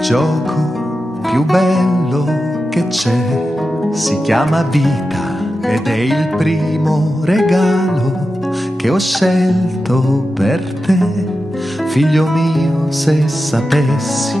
gioco più bello che c'è si chiama vita ed è il primo regalo che ho scelto per te. Figlio mio, se sapessi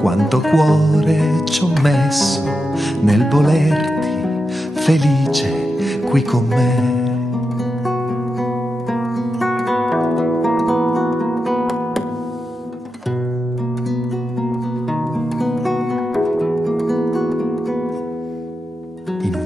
quanto cuore ci ho messo nel volerti felice qui con me.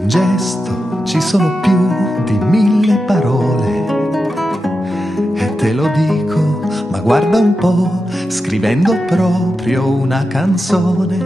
Un gesto ci sono più di mille parole e te lo dico, ma guarda un po', scrivendo proprio una canzone,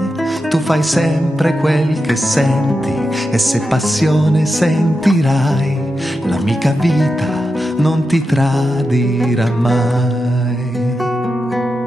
tu fai sempre quel che senti e se passione sentirai, l'amica vita non ti tradirà mai.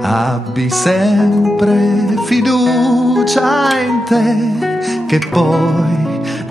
Abbi sempre fiducia in te, che poi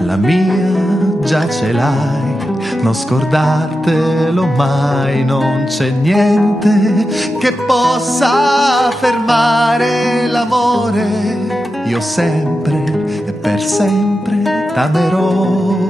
la mia già ce l'hai. Non scordartelo mai, non c'è niente che possa fermare l'amore. Io sempre e per sempre t'amerò.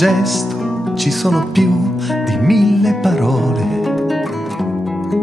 Gesto ci sono più di mille parole.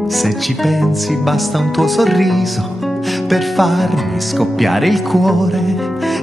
Se ci pensi basta un tuo sorriso per farmi scoppiare il cuore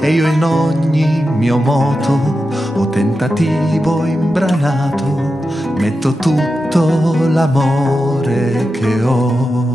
e io in ogni mio moto o tentativo imbranato metto tutto l'amore che ho.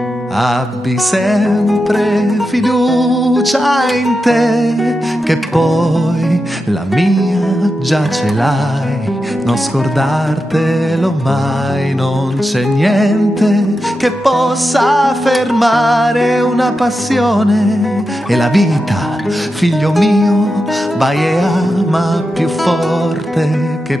Abbi sempre fiducia in te, che poi la mia già ce l'hai. Non scordartelo mai, non c'è niente che possa fermare una passione. E la vita, figlio mio, vai e ama più forte che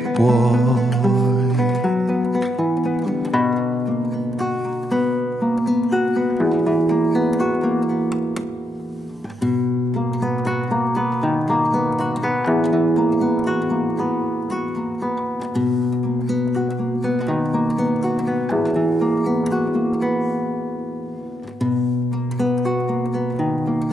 può.